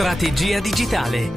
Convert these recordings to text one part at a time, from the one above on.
Strategia digitale.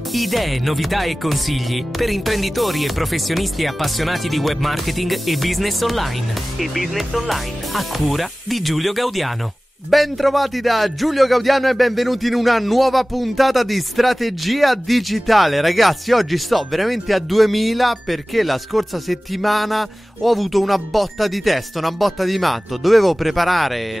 Idee, novità e consigli per imprenditori e professionisti appassionati di web marketing e business online. E business online. A cura di Giulio Gaudiano. Bentrovati da Giulio Gaudiano e benvenuti in una nuova puntata di Strategia Digitale. Ragazzi, oggi sto veramente a 2000 perché la scorsa settimana ho avuto una botta di testa, una botta di matto. Dovevo preparare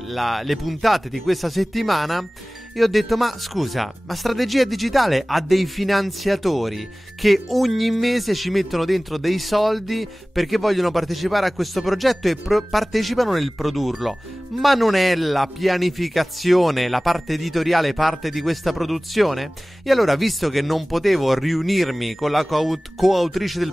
la, le puntate di questa settimana e ho detto ma scusa, ma strategia digitale ha dei finanziatori che ogni mese ci mettono dentro dei soldi perché vogliono partecipare a questo progetto e pro- partecipano nel produrlo, ma non è la pianificazione, la parte editoriale parte di questa produzione? E allora, visto che non potevo riunirmi con la co- coautrice del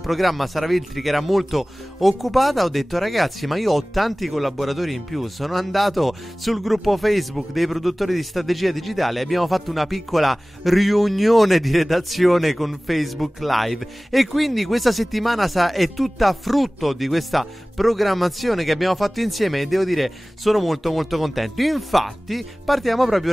programma Sara Veltri che era molto occupata, ho detto ragazzi, ma io ho tanti collaboratori in più, sono andato sul gruppo Facebook dei produttori di strategia digitale digitale abbiamo fatto una piccola riunione di redazione con Facebook Live e quindi questa settimana è tutta frutto di questa programmazione che abbiamo fatto insieme e devo dire sono molto molto contento. Infatti partiamo proprio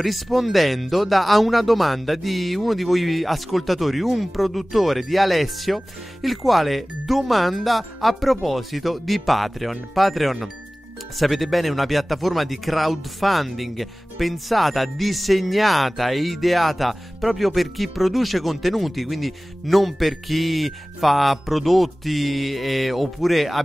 rispondendo da, a una domanda di uno di voi ascoltatori, un produttore di Alessio, il quale domanda a proposito di Patreon. Patreon Sapete bene, è una piattaforma di crowdfunding pensata, disegnata e ideata proprio per chi produce contenuti, quindi non per chi fa prodotti eh, oppure ha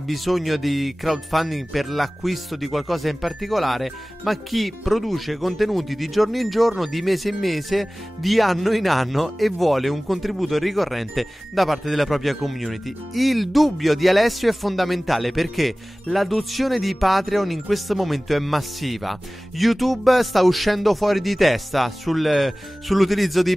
bisogno di crowdfunding per l'acquisto di qualcosa in particolare, ma chi produce contenuti di giorno in giorno, di mese in mese, di anno in anno e vuole un contributo ricorrente da parte della propria community. Il dubbio di Alessio è fondamentale perché l'adozione di Patreon Patreon in questo momento è massiva. YouTube sta uscendo fuori di testa sul, sull'utilizzo di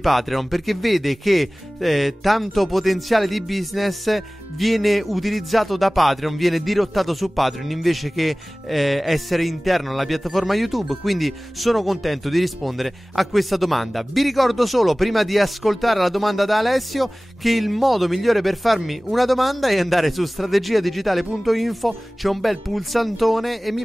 Patreon perché vede che eh, tanto potenziale di business viene utilizzato da Patreon, viene dirottato su Patreon invece che eh, essere interno alla piattaforma YouTube. Quindi sono contento di rispondere a questa domanda. Vi ricordo solo, prima di ascoltare la domanda da Alessio, che il modo migliore per farmi una domanda è andare su strategiadigitale.info, c'è un bel pulsantone e mi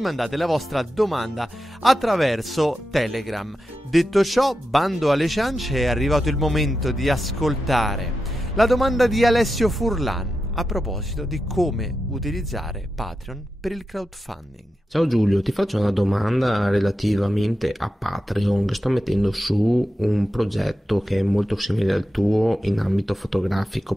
mandate la vostra domanda attraverso Telegram. Detto ciò, bando alle ciance, è arrivato il momento di ascoltare la domanda di Alessio Furlan a proposito di come utilizzare Patreon per il crowdfunding. Ciao Giulio, ti faccio una domanda relativamente a Patreon. Sto mettendo su un progetto che è molto simile al tuo in ambito fotografico,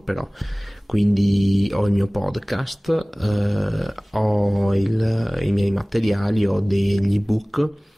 però. Quindi ho il mio podcast, eh, ho il, i miei materiali, ho degli ebook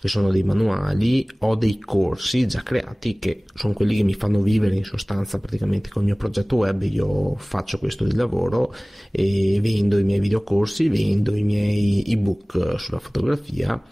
che sono dei manuali o dei corsi già creati che sono quelli che mi fanno vivere in sostanza praticamente con il mio progetto web. Io faccio questo di lavoro e vendo i miei videocorsi vendo i miei ebook sulla fotografia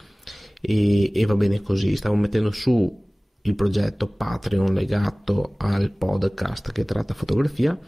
e, e va bene così. Stavo mettendo su il progetto Patreon legato al podcast che tratta fotografia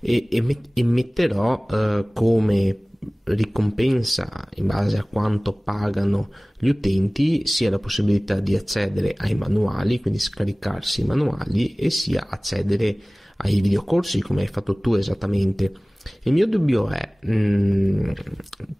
e, e, e metterò eh, come ricompensa in base a quanto pagano gli utenti sia la possibilità di accedere ai manuali, quindi scaricarsi i manuali e sia accedere ai videocorsi come hai fatto tu esattamente. Il mio dubbio è, mh, mm,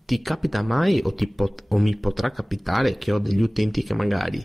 ti capita mai o, pot- o mi potrà capitare che ho degli utenti che magari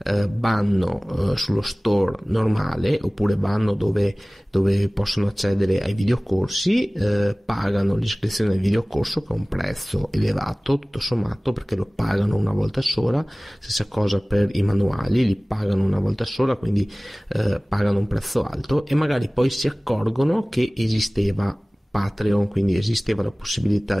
eh, vanno eh, sullo store normale oppure vanno dove, dove possono accedere ai videocorsi, eh, pagano l'iscrizione al videocorso che è un prezzo elevato tutto sommato perché lo pagano una volta sola, stessa cosa per i manuali, li pagano una volta sola quindi eh, pagano un prezzo alto e magari poi si accorgono che esisteva Patreon, quindi esisteva la possibilità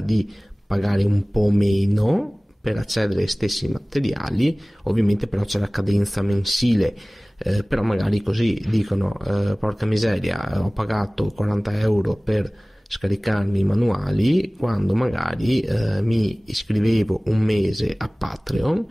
di pagare un po' meno per accedere ai stessi materiali, ovviamente però c'è la cadenza mensile, eh, però magari così dicono eh, porca miseria ho pagato 40 euro per scaricarmi i manuali quando magari eh, mi iscrivevo un mese a Patreon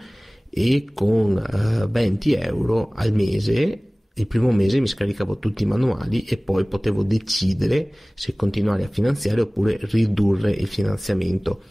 e con 20 eh, euro al mese il primo mese mi scaricavo tutti i manuali e poi potevo decidere se continuare a finanziare oppure ridurre il finanziamento.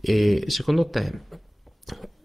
E secondo te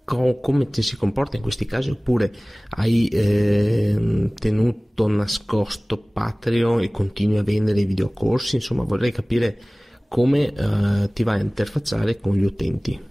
come ci si comporta in questi casi oppure hai eh, tenuto nascosto Patreon e continui a vendere i videocorsi insomma vorrei capire come eh, ti vai a interfacciare con gli utenti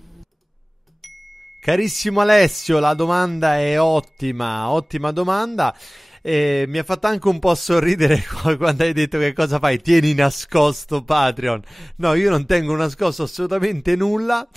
Carissimo Alessio, la domanda è ottima, ottima domanda. E mi ha fatto anche un po' sorridere quando hai detto che cosa fai, tieni nascosto Patreon. No, io non tengo nascosto assolutamente nulla.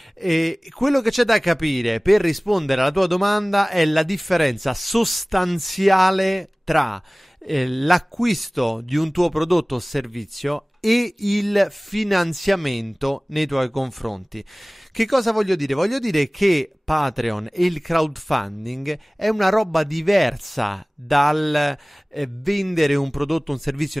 E quello che c'è da capire per rispondere alla tua domanda è la differenza sostanziale tra eh, l'acquisto di un tuo prodotto o servizio e il finanziamento nei tuoi confronti. Che cosa voglio dire? Voglio dire che Patreon e il crowdfunding è una roba diversa dal eh, vendere un prodotto, un servizio,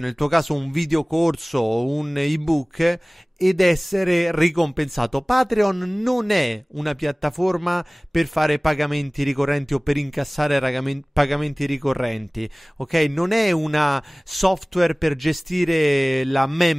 nel tuo caso un videocorso o un ebook ed essere ricompensato. Patreon non è una piattaforma per fare pagamenti ricorrenti o per incassare ragam- pagamenti ricorrenti, ok? Non è una software per gestire la membership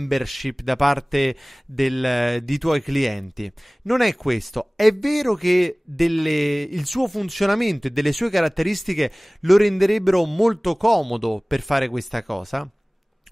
da parte del, di tuoi clienti. Non è questo. È vero che delle, il suo funzionamento e delle sue caratteristiche lo renderebbero molto comodo per fare questa cosa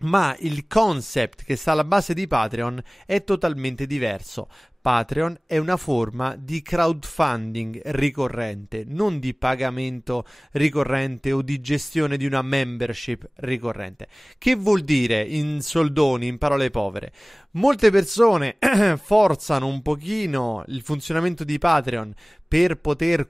ma il concept che sta alla base di Patreon è totalmente diverso. Patreon è una forma di crowdfunding ricorrente, non di pagamento ricorrente o di gestione di una membership ricorrente. Che vuol dire in soldoni, in parole povere? Molte persone forzano un pochino il funzionamento di Patreon per poter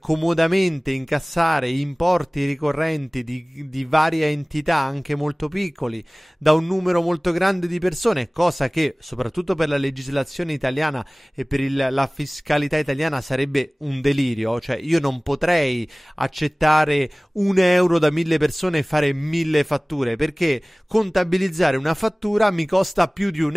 comodamente incassare importi ricorrenti di, di, varie entità, anche molto piccoli, da un numero molto grande di persone, cosa che soprattutto per la legislazione italiana e per il, la fiscalità italiana sarebbe un delirio. Cioè, io non potrei accettare un euro da mille persone e fare mille fatture, perché contabilizzare una fattura mi costa più di un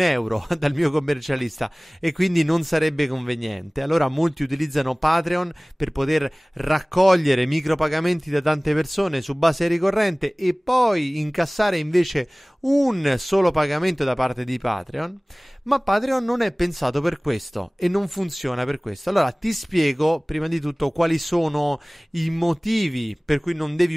euro dal mio commercialista e quindi non sarebbe conveniente. Allora molti utilizzano Patreon per poter raccogliere micropagamenti da tante persone su base ricorrente e poi incassare invece un solo pagamento da parte di Patreon. Ma Patreon non è pensato per questo e non funziona per questo. Allora ti spiego prima di tutto quali sono i motivi per cui non devi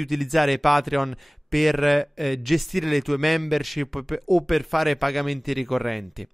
utilizzare Patreon per eh, gestire le tue membership o per fare pagamenti ricorrenti.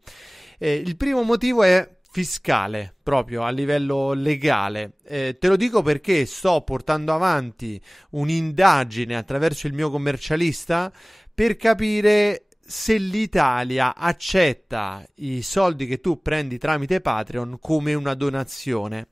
Eh, il primo motivo è fiscale, proprio a livello legale. Eh, te lo dico perché sto portando avanti un'indagine attraverso il mio commercialista per capire se l'Italia accetta i soldi che tu prendi tramite Patreon come una donazione.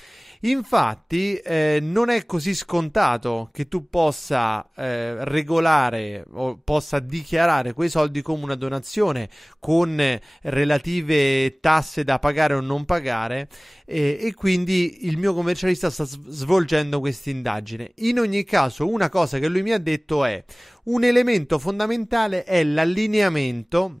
Infatti, eh, non è così scontato che tu possa eh, regolare o possa dichiarare quei soldi come una donazione con relative tasse da pagare o non pagare. Eh, e quindi il mio commercialista sta svolgendo questa indagine. In ogni caso, una cosa che lui mi ha detto è un elemento fondamentale è l'allineamento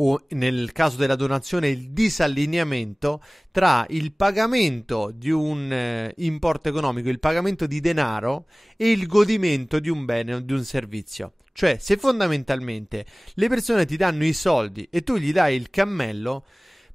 o nel caso della donazione il disallineamento tra il pagamento di un eh, importo economico, il pagamento di denaro e il godimento di un bene o di un servizio. Cioè, se fondamentalmente le persone ti danno i soldi e tu gli dai il cammello,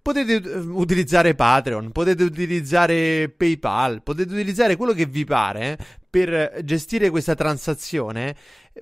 potete eh, utilizzare Patreon, potete utilizzare PayPal, potete utilizzare quello che vi pare per gestire questa transazione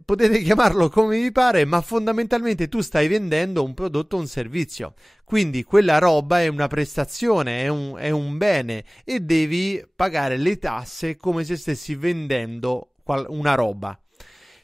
potete chiamarlo come vi pare, ma fondamentalmente tu stai vendendo un prodotto o un servizio. Quindi quella roba è una prestazione, è un, è un bene e devi pagare le tasse come se stessi vendendo qual- una roba.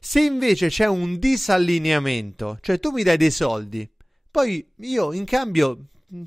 Se invece c'è un disallineamento, cioè tu mi dai dei soldi, poi io in cambio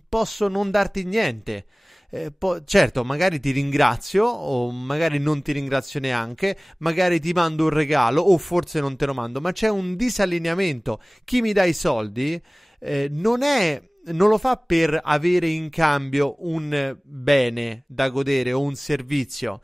posso non darti niente eh, po- certo, magari ti ringrazio o magari non ti ringrazio neanche, magari ti mando un regalo o forse non te lo mando, ma c'è un disallineamento. Chi mi dà i soldi eh, non è non lo fa per avere in cambio un bene da godere o un servizio,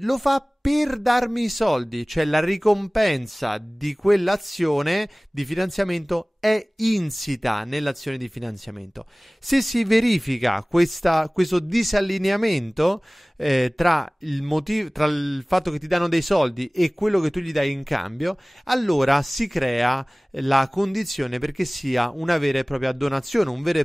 lo fa per darmi i soldi, cioè la ricompensa di quell'azione di finanziamento è insita nell'azione di finanziamento. Se si verifica questa, questo disallineamento eh, tra, il motivo, tra il fatto che ti danno dei soldi e quello che tu gli dai in cambio, allora si crea la condizione perché sia una vera e propria donazione, un vero e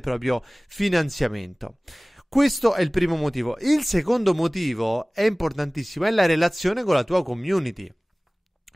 proprio finanziamento. Questo è il primo motivo. Il secondo motivo è importantissimo, è la relazione con la tua community.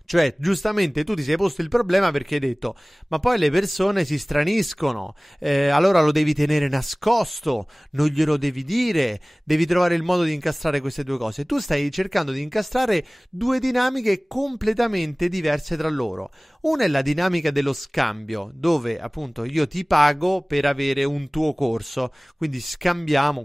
Cioè, giustamente tu ti sei posto il problema perché hai detto, ma poi le persone si straniscono, eh, allora lo devi tenere nascosto, non glielo devi dire, devi trovare il modo di incastrare queste due cose. Tu stai cercando di incastrare due dinamiche completamente diverse tra loro. Una è la dinamica dello scambio, dove appunto io ti pago per avere un tuo corso, quindi scambiamo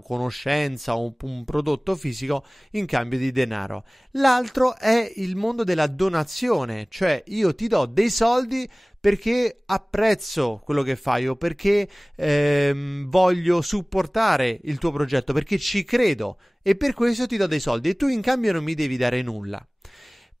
conoscenza o un prodotto fisico in cambio di denaro. L'altro è il mondo della donazione, cioè io ti do dei soldi perché apprezzo quello che fai o perché ehm, voglio supportare il tuo progetto, perché ci credo e per questo ti do dei soldi e tu in cambio non mi devi dare nulla.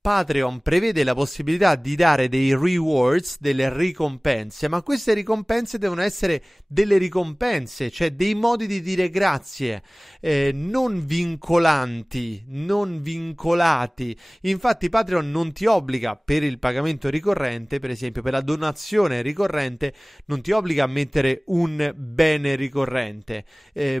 Patreon prevede la possibilità di dare dei rewards, delle ricompense, ma queste ricompense devono essere delle ricompense, cioè dei modi di dire grazie, eh, non vincolanti, non vincolati. Infatti Patreon non ti obbliga per il pagamento ricorrente, per esempio per la donazione ricorrente, non ti obbliga a mettere un bene ricorrente. Eh,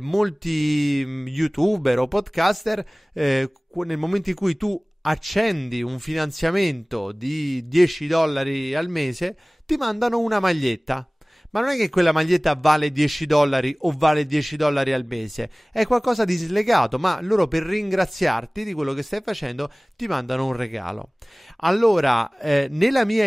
molti mm, youtuber o podcaster eh, nel momento in cui tu accendi un finanziamento di 10 dollari al mese, ti mandano una maglietta. Ma non è che quella maglietta vale 10 dollari o vale 10 dollari al mese, è qualcosa di slegato, ma loro per ringraziarti di quello che stai facendo ti mandano un regalo. Allora, eh, nella mia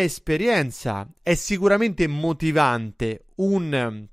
esperienza è sicuramente motivante un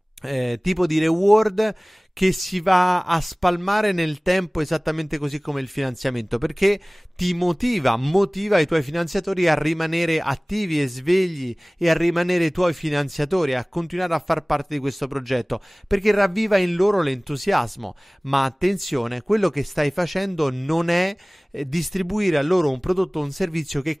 eh, tipo di reward che si va a spalmare nel tempo esattamente così come il finanziamento, perché ti motiva, motiva i tuoi finanziatori a rimanere attivi e svegli e a rimanere tuoi finanziatori, a continuare a far parte di questo progetto, perché ravviva in loro l'entusiasmo. Ma attenzione, quello che stai facendo non è eh, distribuire a loro un prodotto o un servizio che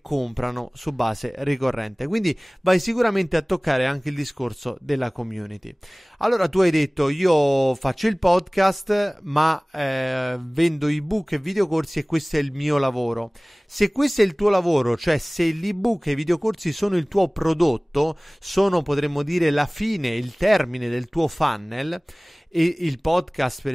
comprano su base ricorrente. Quindi vai sicuramente a toccare anche il discorso della community. Allora tu hai detto io faccio il podcast ma eh, vendo ebook e videocorsi e questo è il mio lavoro. Se questo è il tuo lavoro, cioè se l'ebook e i videocorsi sono il tuo prodotto, sono potremmo dire la fine, il termine del tuo funnel e il podcast per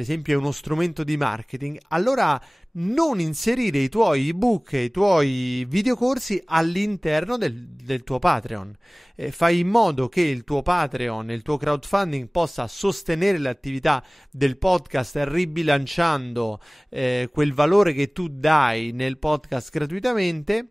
esempio è uno strumento di marketing, allora non inserire i tuoi ebook e i tuoi videocorsi all'interno del, del tuo Patreon. Eh, fai in modo che il tuo Patreon il tuo crowdfunding possa sostenere l'attività del podcast ribilanciando eh, quel valore che tu dai nel podcast gratuitamente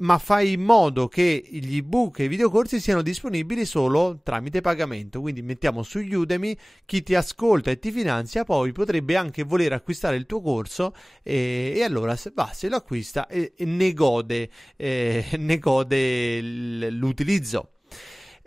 ma fai in modo che gli ebook e i videocorsi siano disponibili solo tramite pagamento. Quindi mettiamo su Udemy chi ti ascolta e ti finanzia, poi potrebbe anche voler acquistare il tuo corso e, e allora se, va, se lo acquista e, e ne gode, eh, ne gode l'utilizzo.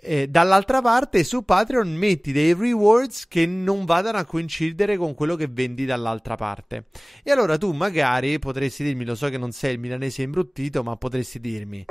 Eh, dall'altra parte su Patreon metti dei rewards che non vadano a coincidere con quello che vendi dall'altra parte. E allora tu magari potresti dirmi, lo so che non sei il milanese imbruttito, ma potresti dirmi...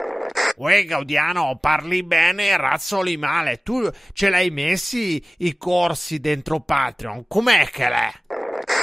Uè Gaudiano, parli bene razzoli male. Tu ce l'hai messi i corsi dentro Patreon. Com'è che l'è?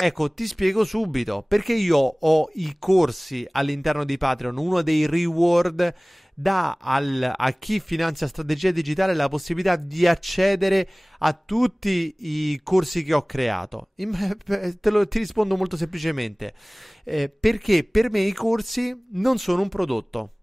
Ecco, ti spiego subito. Perché io ho i corsi all'interno di Patreon. Uno dei reward dà al, a chi finanzia strategia digitale la possibilità di accedere a tutti i corsi che ho creato. In, te lo, ti rispondo molto semplicemente. Eh, perché per me i corsi non sono un prodotto.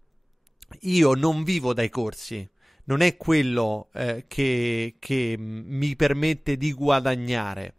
Io non vivo dai corsi. Non è quello eh, che, che mi permette di guadagnare.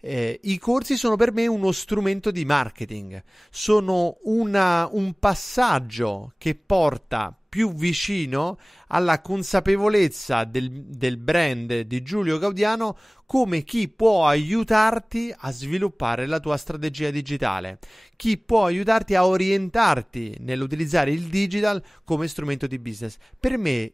Eh, I corsi sono per me uno strumento di marketing, sono una, un passaggio che porta più vicino alla consapevolezza del, del, brand di Giulio Gaudiano come chi può aiutarti a sviluppare la tua strategia digitale, chi può aiutarti a orientarti nell'utilizzare il digital come strumento di business. Per me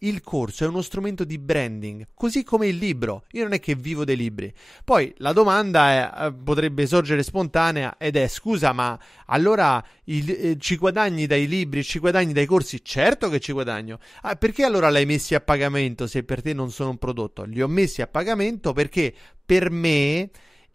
il corso è uno strumento di branding, così come il libro. Io non è che vivo dei libri. Poi la domanda è, eh, potrebbe sorgere spontanea ed è scusa, ma allora il, eh, ci guadagni dai libri, ci guadagni dai corsi? Certo che ci guadagno. Ah, perché allora l'hai messi a pagamento se per te non sono un prodotto? Li ho messi a pagamento perché per me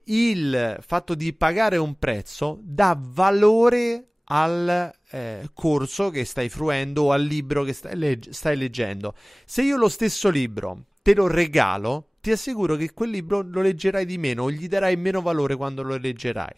il fatto di pagare un prezzo dà valore al eh, corso che stai fruendo o al libro che stai, legge- stai leggendo. Se io lo stesso libro te lo regalo, ti assicuro che quel libro lo leggerai di meno o gli darai meno valore quando lo leggerai.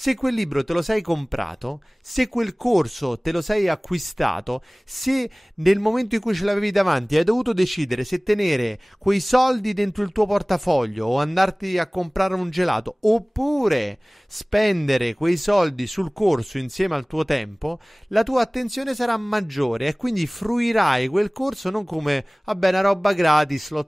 Se quel libro te lo sei comprato, se quel corso te lo sei acquistato, se nel momento in cui ce l'avevi davanti hai dovuto decidere se tenere quei soldi dentro il tuo portafoglio o andarti a comprare un gelato oppure spendere quei soldi sul corso insieme al tuo tempo, la tua attenzione sarà maggiore e quindi fruirai quel corso non come vabbè una roba gratis, l'ho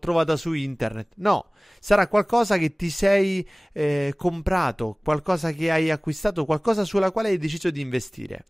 trovata su internet. No, sarà qualcosa che ti sei eh, comprato, qualcosa che hai acquistato, qualcosa sulla quale hai deciso di investire.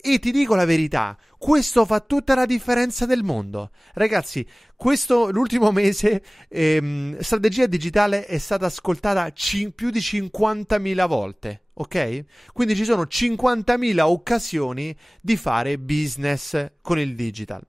E ti dico la verità, questo fa tutta la differenza del mondo. Ragazzi, questo l'ultimo mese ehm, strategia digitale è stata ascoltata c- più di 50.000 volte, ok? Quindi ci sono 50.000 occasioni di fare business con il digital.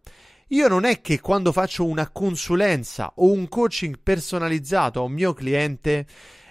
Io non è che quando faccio una consulenza o un coaching personalizzato a un mio cliente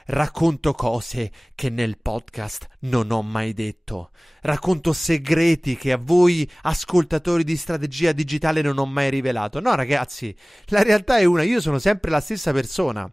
racconto cose che nel podcast non ho mai detto. Racconto segreti che a voi ascoltatori di strategia digitale non ho mai rivelato. No, ragazzi, la realtà è una, io sono sempre la stessa persona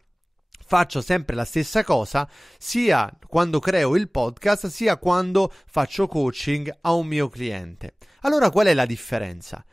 faccio sempre la stessa cosa sia quando creo il podcast sia quando faccio coaching a un mio cliente. Allora qual è la differenza?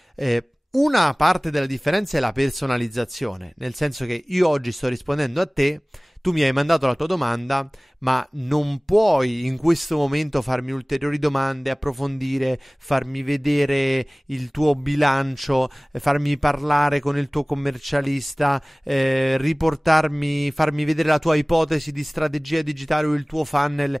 Eh, una parte della differenza è la personalizzazione, nel senso che io oggi sto rispondendo a te, tu mi hai mandato la tua domanda, ma non puoi in questo momento farmi ulteriori domande, approfondire, farmi vedere il tuo bilancio, eh, farmi parlare con il tuo commercialista, eh, riportarmi, farmi vedere la tua ipotesi di strategia digitale o il tuo funnel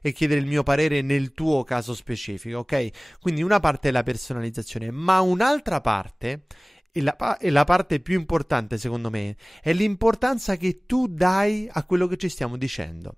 e chiedere il mio parere nel tuo caso specifico, ok? Quindi una parte è la personalizzazione, ma un'altra parte e la, e la, parte più importante, secondo me, è l'importanza che tu dai a quello che ci stiamo dicendo.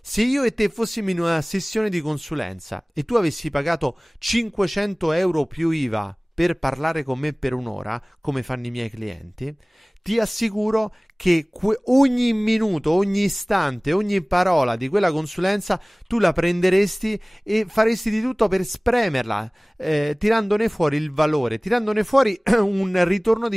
Se io e te fossimo in una sessione di consulenza e tu avessi pagato 500 euro più IVA per parlare con me per un'ora, come fanno i miei clienti, ti assicuro che que- ogni minuto, ogni istante, ogni parola di quella consulenza tu la prenderesti e faresti di tutto per spremerla, eh, tirandone fuori il valore, tirandone fuori un ritorno di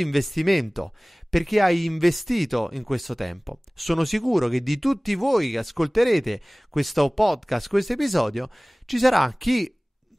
investimento perché hai investito in questo tempo. Sono sicuro che di tutti voi che ascolterete questo podcast, questo episodio, ci sarà chi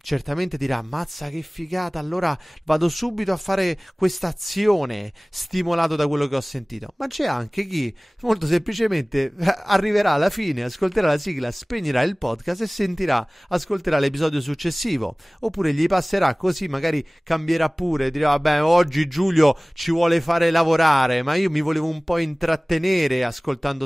certamente dirà ammazza che figata allora vado subito a fare questa azione stimolato da quello che ho sentito. Ma c'è anche chi molto semplicemente arriverà alla fine ascolterà la sigla spegnerà il podcast e sentirà ascolterà l'episodio successivo. Oppure gli passerà così magari cambierà pure dirà vabbè oggi Giulio ci vuole fare lavorare. Ma io mi volevo un po' intrattenere ascoltando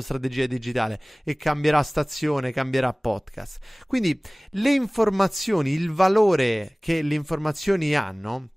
strategia digitale e cambierà stazione cambierà podcast. Quindi le informazioni il valore valore che le informazioni hanno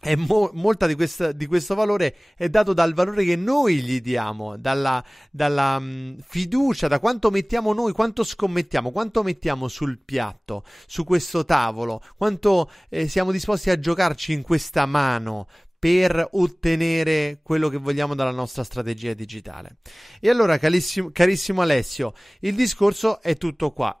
e mo- molta di, questa, di, questo valore è dato dal valore che noi gli diamo, dalla, dalla um, fiducia, da quanto mettiamo noi, quanto scommettiamo, quanto mettiamo sul piatto, su questo tavolo, quanto eh, siamo disposti a giocarci in questa mano per ottenere quello che vogliamo dalla nostra strategia digitale. E allora, carissimo, carissimo Alessio, il discorso è tutto qua.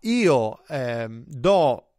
Io eh, do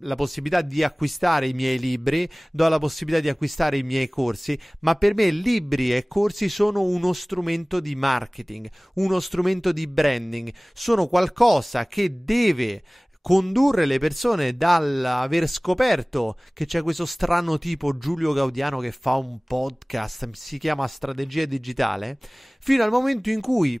la possibilità di acquistare i miei libri, do la possibilità di acquistare i miei corsi, ma per me libri e corsi sono uno strumento di marketing, uno strumento di branding, sono qualcosa che deve condurre le persone dall'aver scoperto che c'è questo strano tipo Giulio Gaudiano che fa un podcast, si chiama Strategia Digitale, fino al momento in cui,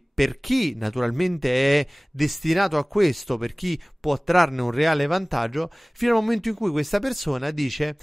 per chi naturalmente è destinato a questo, per chi può trarne un reale vantaggio, fino al momento in cui questa persona dice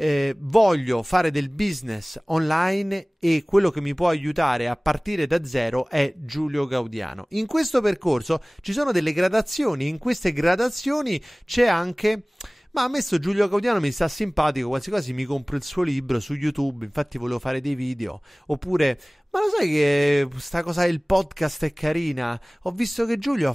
eh, voglio fare del business online e quello che mi può aiutare a partire da zero è Giulio Gaudiano. In questo percorso ci sono delle gradazioni, in queste gradazioni c'è anche ma a me sto Giulio Gaudiano mi sta simpatico, quasi quasi mi compro il suo libro su YouTube, infatti volevo fare dei video. Oppure, ma lo sai che sta cosa del podcast è carina? Ho visto che Giulio ha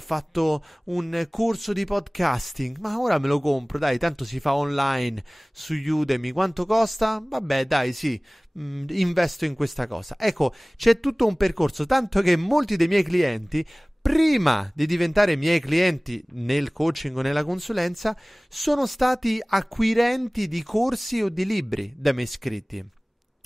fatto un corso di podcasting, ma ora me lo compro, dai, tanto si fa online su Udemy. Quanto costa? Vabbè, dai, sì, mm, investo in questa cosa. Ecco, c'è tutto un percorso, tanto che molti dei miei clienti prima di diventare miei clienti nel coaching o nella consulenza, sono stati acquirenti di corsi o di libri da me scritti.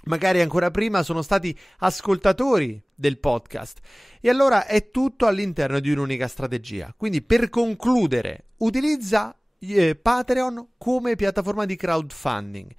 magari ancora prima sono stati ascoltatori del podcast. E allora è tutto all'interno di un'unica strategia. Quindi per concludere, utilizza eh, Patreon come piattaforma di crowdfunding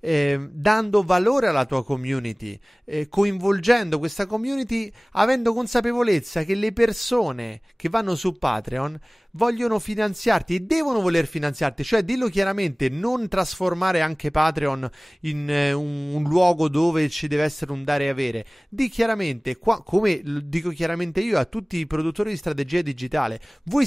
eh, dando valore alla tua community, eh, coinvolgendo questa community, avendo consapevolezza che le persone che vanno su Patreon vogliono finanziarti e devono voler finanziarti, cioè dillo chiaramente, non trasformare anche Patreon in eh, un, un, luogo dove ci deve essere un dare e avere. Di chiaramente, qua, come dico chiaramente io a tutti i produttori di strategia digitale, voi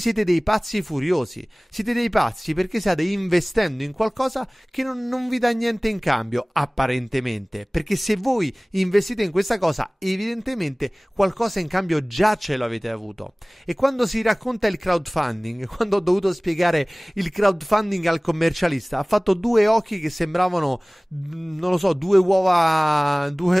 siete dei pazzi furiosi, siete dei pazzi perché state investendo in qualcosa che non, non vi dà niente in cambio, apparentemente, perché se voi investite in questa cosa, evidentemente qualcosa in cambio già ce l'avete avuto. E quando si racconta il crowdfunding, crowdfunding, quando ho dovuto spiegare il crowdfunding al commercialista, ha fatto due occhi che sembravano, mm, non lo so, due uova, due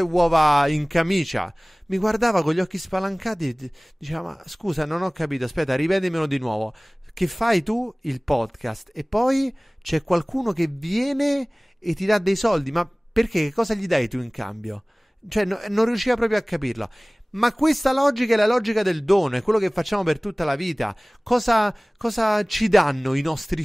uova in camicia. Mi guardava con gli occhi spalancati e diceva: Ma scusa, non ho capito, aspetta, rivedemelo di nuovo. Che fai tu il podcast e poi c'è qualcuno che viene e ti dà dei soldi, ma perché? Che cosa gli dai tu in cambio? Cioè, no, non riusciva proprio a capirlo. Ma questa logica è la logica del dono, è quello che facciamo per tutta la vita. Cosa, cosa, ci danno i nostri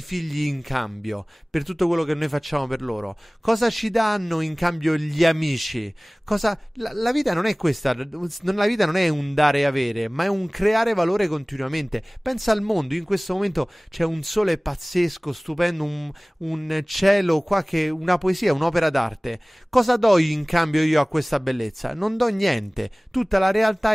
figli in cambio per tutto quello che noi facciamo per loro? Cosa ci danno in cambio gli amici? Cosa, la, la, vita non è questa, la vita non è un dare e avere, ma è un creare valore continuamente. Pensa al mondo, in questo momento c'è un sole pazzesco, stupendo, un, un cielo qua che una poesia, un'opera d'arte. Cosa do in cambio io a questa bellezza? Non do niente. Tutta la realtà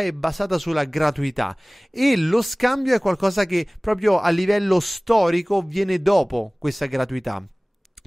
è basata sulla gratuità e lo scambio è qualcosa che proprio a livello storico viene dopo questa gratuità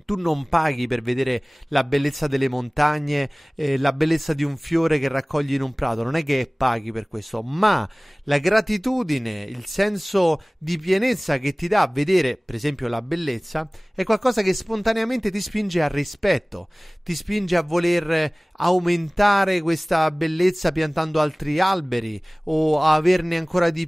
tu non paghi per vedere la bellezza delle montagne, eh, la bellezza di un fiore che raccogli in un prato, non è che paghi per questo, ma la gratitudine, il senso di pienezza che ti dà a vedere, per esempio, la bellezza, è qualcosa che spontaneamente ti spinge al rispetto, ti spinge a voler aumentare questa bellezza piantando altri alberi o a averne ancora di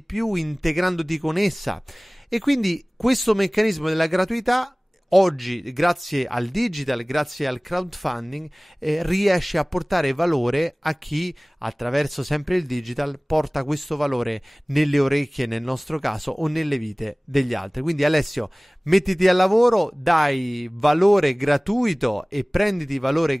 più integrandoti con essa. E quindi questo meccanismo della gratuità oggi, grazie al digital, grazie al crowdfunding, eh, riesce a portare valore a chi, attraverso sempre il digital, porta questo valore nelle orecchie, nel nostro caso, o nelle vite degli altri. Quindi, Alessio, mettiti al lavoro, dai valore gratuito e prenditi valore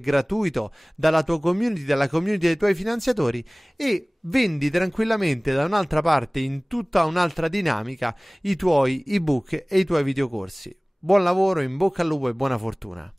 gratuito dalla tua community, dalla community dei tuoi finanziatori e vendi tranquillamente da un'altra parte, in tutta un'altra dinamica, i tuoi ebook e i tuoi videocorsi. Buon lavoro, in bocca al lupo e buona fortuna.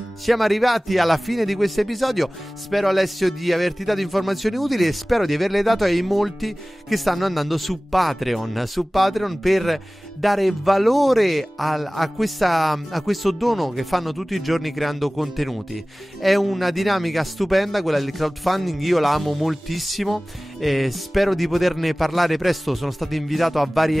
Siamo arrivati alla fine di questo episodio. Spero Alessio di averti dato informazioni utili e spero di averle dato ai molti che stanno andando su Patreon. Su Patreon per dare valore a, a, questa, a questo dono che fanno tutti i giorni creando contenuti. È una dinamica stupenda quella del crowdfunding. Io la amo moltissimo. E spero di poterne parlare presto. Sono stato invitato a vari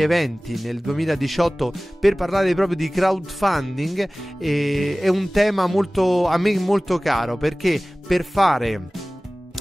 eventi nel 2018 per parlare proprio di crowdfunding. E, è un tema molto, a me molto caro perché per fare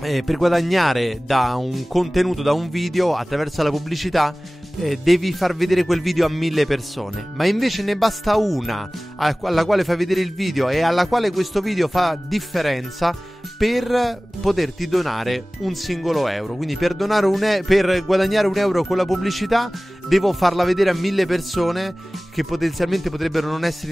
eh, per guadagnare da un contenuto, da un video attraverso la pubblicità eh, devi far vedere quel video a mille persone, ma invece ne basta una alla quale fai vedere il video e alla quale questo video fa differenza per poterti donare un singolo euro. Quindi per, e- per guadagnare un euro con la pubblicità devo farla vedere a mille persone che potenzialmente potrebbero non essere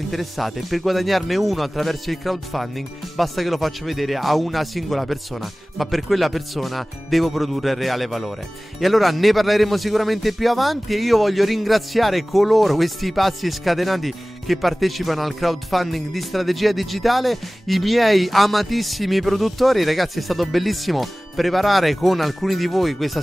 interessate. Per guadagnarne uno attraverso il crowdfunding basta che lo faccia vedere a una singola persona, ma per quella persona devo produrre reale valore. E allora ne parleremo sicuramente più avanti e io voglio ringraziare coloro, questi pazzi scatenati che partecipano al crowdfunding di strategia digitale, i miei amatissimi produttori. Ragazzi, è stato bellissimo preparare con alcuni di voi questa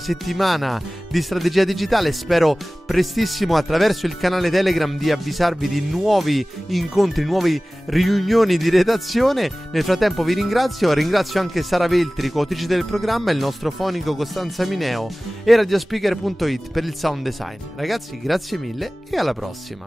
settimana di strategia digitale. Spero prestissimo attraverso il canale Telegram di avvisarvi di nuovi incontri, nuove riunioni di redazione. Nel frattempo vi ringrazio, ringrazio anche Sara Veltri, coautrice del programma, il nostro fonico Costanza Mineo e radiospeaker.it per il sound design. Ragazzi, grazie mille e alla prossima.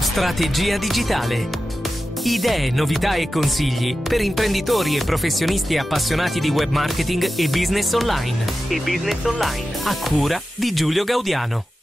Strategia digitale Idee, novità e consigli per imprenditori e professionisti appassionati di web marketing e business online. E business online. A cura di Giulio Gaudiano.